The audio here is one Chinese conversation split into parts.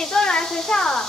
你终于来学校了。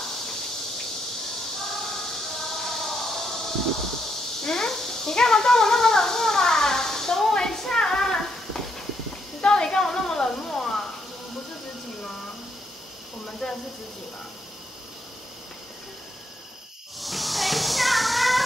嗯？你干嘛对我那么冷漠啊？等我一下啊！你到底干嘛那么冷漠啊？我们不是知己吗？我们真的是知己吗？等一下啊！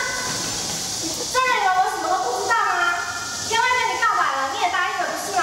你是真的以为我什么都不知道吗？天外跟你告白了，你也答应了，不是吗？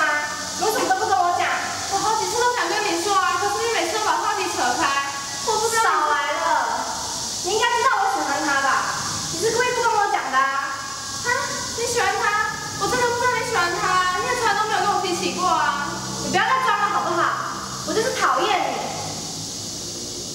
你为什么都不跟我讲？我好几次都想跟你说啊，可是你每次都把话题扯开。我不知道。少来了！你应该知道我喜欢他吧？你是故意不跟我讲的啊？啊？你喜欢他？我真的不知道你喜欢他，你也从来都没有跟我提起过啊！你不要再装了好不好？我就是讨厌你。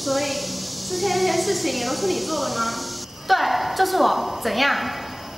所以之前那些事情也都是你做的吗？对，就是我。怎样？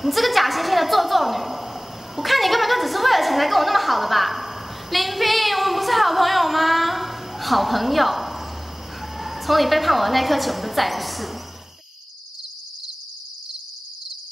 你这个假惺惺的做作女，我看你根本就只是为了钱才跟我那么好的吧？林冰，我们不是好朋友吗？好朋友。从你背叛我的那刻起，我们就再也不是。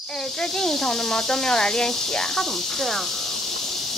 哎，最近雨桐怎么都没有来练习啊？他怎么这样啊？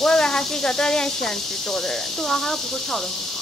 我以为他是一个对练习很执着的人。对啊，他又不会跳得很好。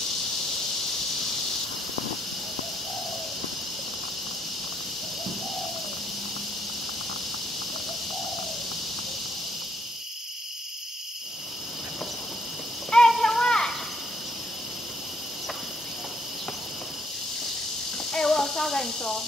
我要跟你说。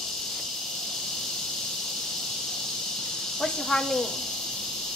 我喜欢你，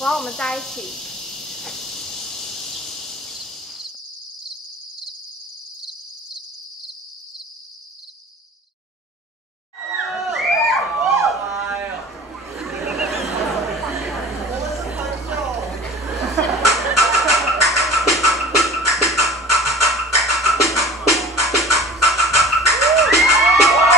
我要我们在一起。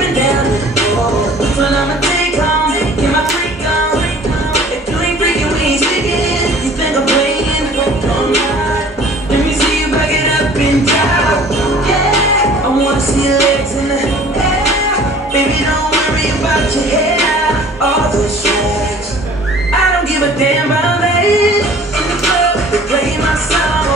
and down. That's what I'ma.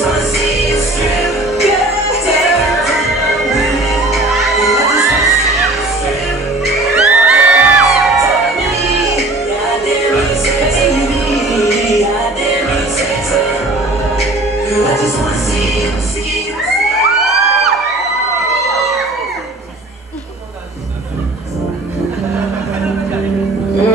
Jesus.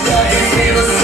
Like